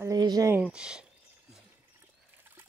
Olha aí, gente.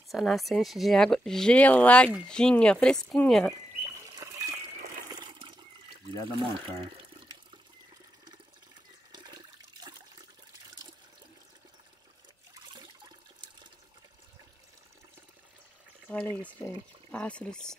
Essa nascente de água geladinha, fresquinha. Direto da montanha. Olha isso, gente. Pássaros.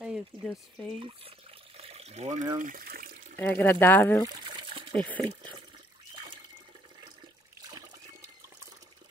Aí o que Deus fez. Boa mesmo. É agradável. Perfeito.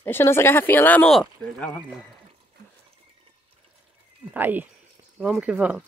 Deixa nossa garrafinha lá, amor. Pegar lá mesmo. Tá aí. Vamos que vamos.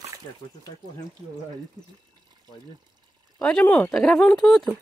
Qualquer coisa você sai correndo com o celular aí. Pode ir. Pode, amor. Tá gravando tudo.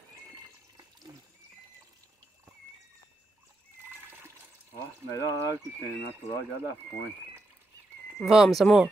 Ó, melhor água que tem, natural já da fonte. Vamos, amor.